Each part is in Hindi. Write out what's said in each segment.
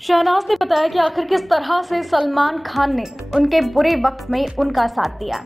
शहनाज ने बताया कि आखिर किस तरह से सलमान खान ने उनके बुरे वक्त में उनका साथ दिया।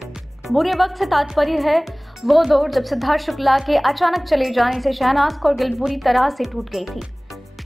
बुरे वक्त से तात्पर्य है, वो दौर जब सिद्धार्थ शुक्ला के अचानक चले जाने से शहनाज कौर गिल बुरी तरह से टूट गई थी।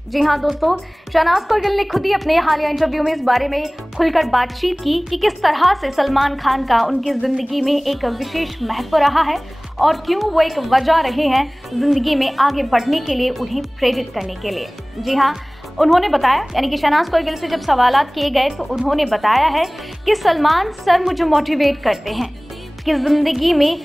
जी हाँ दोस्तों, शहनाज करगिल ने खुद ही अपने हालिया इंटरव्यू में इस बारे में खुलकर बातचीत की कि किस तरह से सलमान खान का उनकी ज़िंदगी में एक विशेष महत्व रहा है और क्यों वो एक वजह रहे हैं ज़िंदगी में आगे बढ़ने के लिए उन्हें प्रेरित करने के लिए। जी हाँ उन्होंने बताया, यानी कि शहनाज कौरगिल से जब सवाल किए गए तो उन्होंने बताया है कि सलमान सर मुझे मोटिवेट करते हैं। कि ज़िंदगी में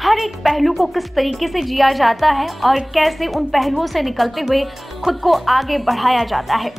हर एक पहलू को किस तरीके से जिया जाता है और कैसे उन पहलुओं से निकलते हुए खुद को आगे बढ़ाया जाता है।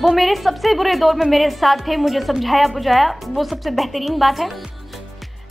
वो मेरे सबसे बुरे दौर में मेरे साथ थे, मुझे समझाया बुझाया वो सबसे बेहतरीन बात है।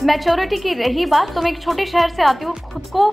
मैच्योरिटी की रही बात तो मैं एक छोटे शहर से आती हूँ, खुद को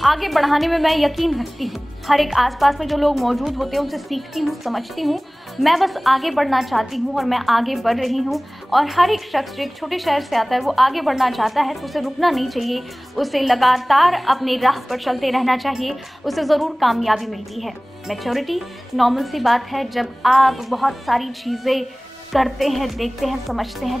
आगे बढ़ाने में मैं यकीन रखती हूँ। हर एक आसपास में जो लोग मौजूद होते हैं, उनसे सीखती हूँ, समझती हूँ। मैं बस आगे बढ़ना चाहती हूँ और मैं आगे बढ़ रही हूँ। और हर एक शख्स जो एक छोटे शहर से आता है, वो आगे बढ़ना चाहता है तो उसे रुकना नहीं चाहिए। उसे लगातार अपने राह पर चलते रहना चाहिए। उसे ज़रूर कामयाबी मिलती है। मैच्योरिटी नॉर्मल सी बात है, जब आप बहुत सारी चीज़ें करते हैं, देखते हैं, समझते हैं,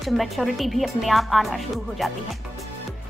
जब मेच्योरिटी भी अपने आप आना शुरू हो जाती है।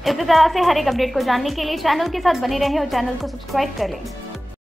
इसी तरह से हर एक अपडेट को जानने के लिए चैनल के साथ बने रहें और चैनल को सब्सक्राइब कर लें।